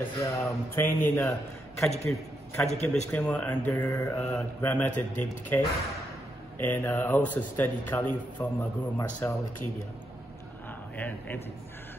Um, trained in uh, Kajuki, Kajuki Escrima under uh, Grandmaster David Kay. And uh, I also studied Kali from uh, Guro Marcel Leclivia. Wow, and, and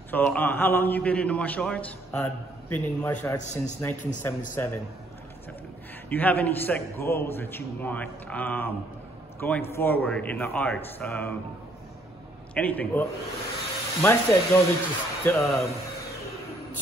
so uh, how long you been in the martial arts? I've been in martial arts since 1977. Do you have any set goals that you want um, going forward in the arts? Um, anything? Well, my set goal is just to, um,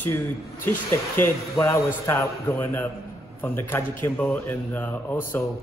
to teach the kid what I was taught growing up from the KaJuKenBo and uh, also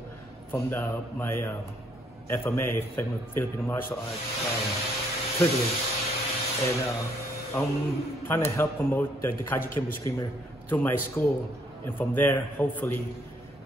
from the, my uh, FMA, Filipino Martial Arts um. And uh, I'm trying to help promote the, the Kimbo Escrima through my school. And from there, hopefully,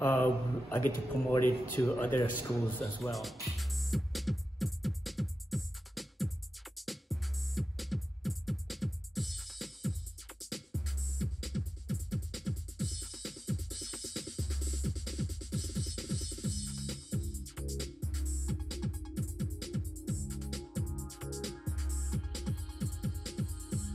uh, I get to promote it to other schools as well.